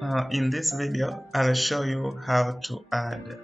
Uh, in this video, I'll show you how to add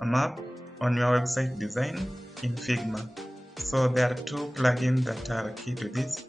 a map on your website design in Figma. So there are two plugins that are key to this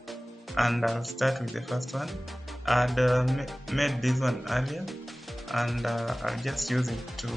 and I'll start with the first one. I'd uh, made this one earlier and uh, I'll just use it to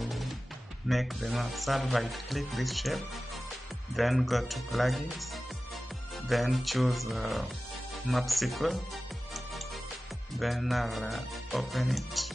make the map. So I'll right click this shape, then go to plugins, then choose uh, Mapsicle uh, open it.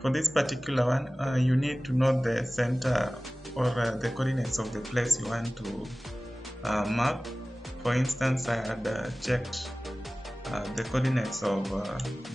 For this particular one uh, you need to know the center or uh, the coordinates of the place you want to uh, map. For instance I had uh, checked uh, the coordinates of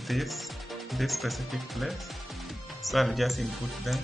this this specific place. So I'll just input them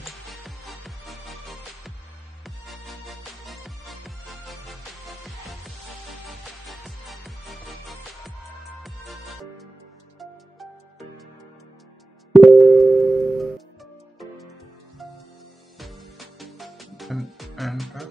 and enter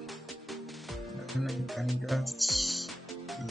then you can just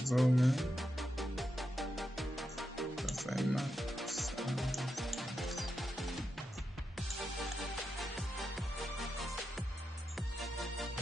zoom in assignments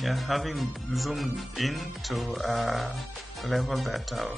yeah having zoomed in to a level that I'll,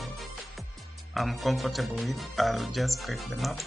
I'm comfortable with I'll just click the map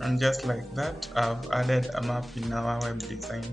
and just like that I've added a map in our web design.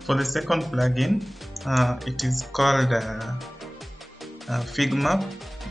For the second plugin uh, it is called uh, uh, Figmap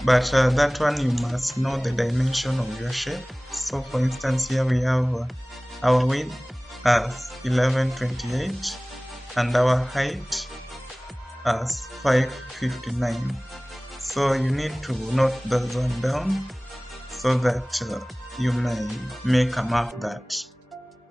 but uh, that one you must know the dimension of your shape. So for instance here we have uh, our width as 1128 and our height as 559 so you need to note those one down so that uh, you may make a map that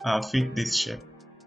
uh, fit this shape.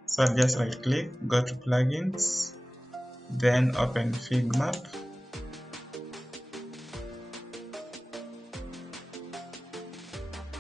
So I'll just right click, go to plugins, then open Figmap.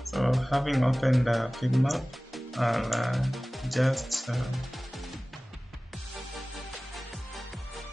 So having opened the Figmap, I'll uh, just uh,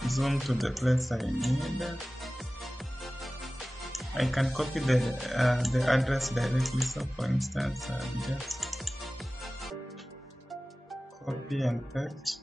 zoom to the place I need I can copy the uh, the address directly. So, for instance, I'll just copy and paste,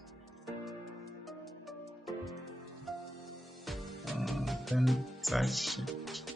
uh, then search it.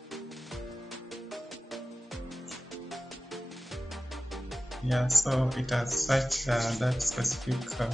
Yeah, so it has searched uh, that specific uh,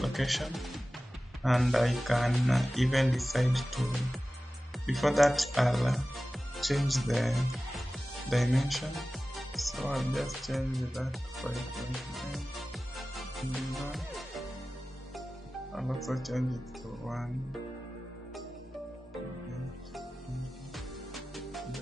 location, and I can even decide to. Before that, I'll change the dimension. So I'll just change that 529 I'll also change it to 1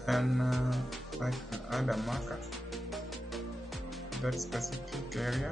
then uh, I can add a marker. To that specific area.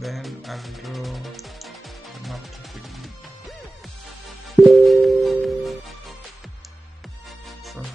Then I'll draw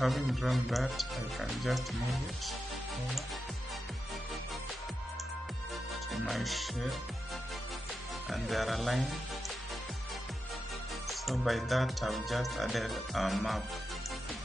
having drawn that I can just move it over to my shape and they are aligned so by that I've just added a map.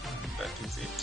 And that is it.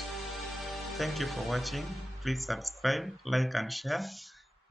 Thank you for watching. Please subscribe like and share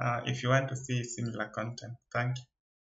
uh, if you want to see similar content. Thank you